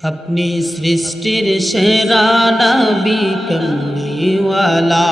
আপনি সৃষ্টির সেরা নবী কমলিওয়ালা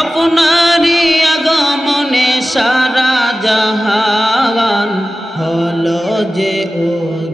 আপনারই আগমনে সারা জাহান হলো যে ও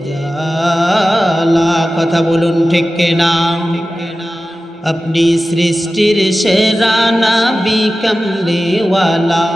জালা কথা বলুন ঠিক না আপনি সৃষ্টির সেরা নবী কমলিওয়ালা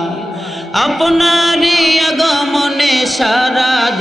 আপনারই আগমনে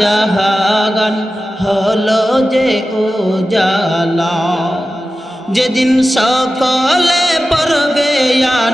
জাহান হলো যে ও জালা যেদিন সকলে পড়বে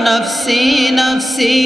নফসি নফসি,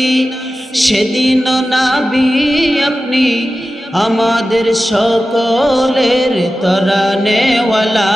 সেদিন নাবি আপনি আমাদের সকলের তরানেওয়ালা।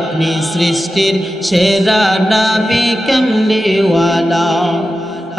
আপনি সৃষ্টির সেরা নাবি কমলিওয়ালা।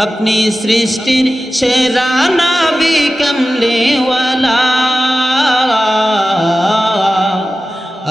আপনি সৃষ্টির সেরা নাবি কমলিওয়ালা।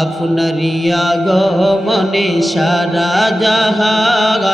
আপনার আগমনে সারা জাহান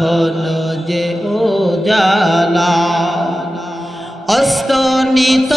হলো যে ও জালা অস্তনিত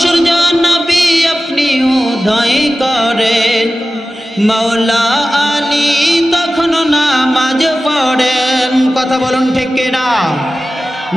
সূর্য নবী আপনি উদয় করেন। মৌলা আলী তখন নামাজ পড়েন। কথা বলুন ঠিক না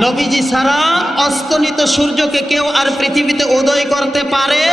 নবীজি সারা অস্তনিত সূর্যকে কেউ আর পৃথিবীতে উদয় করতে পারে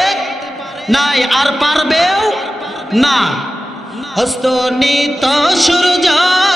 নাই, আর পারবেও না। অস্তনিত সূর্য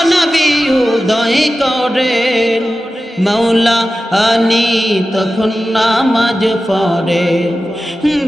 নবী উদয় করেন। মৌলা আনি তখন নামাজ পড়েন।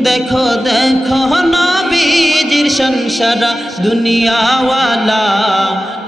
দেখো দেখো নবীজির সংসারা দুনিয়াওয়ালা।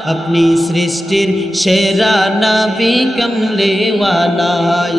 আপনি সৃষ্টির সেরা নবী কমলেওয়ালা।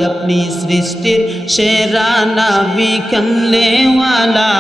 আপনি সৃষ্টির সেরা নবী কমলেওয়ালা।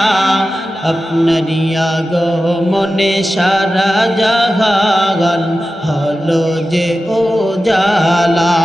আপনারি আগো মনে সারা জাহান হলো যে ও জালা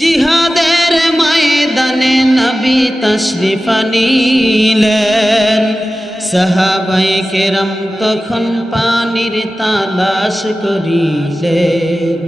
জিহাদের ময়দানে নবী তশরিফ নিলেন সাহাবাই কেরম তখন পানির তালাশ করিলেন।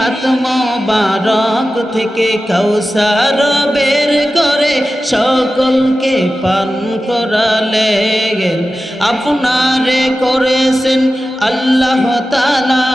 হাত মোবারক থেকে কৌসার বের করে সকলকে পান করালেন আপনারে করেছেন আল্লাহ তালা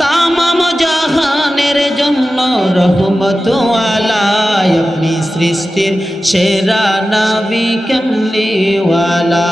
তামাম জাহানের জন্য রহমত আলাই। আপনি সৃষ্টির সেরা নবী কমলিওয়ালা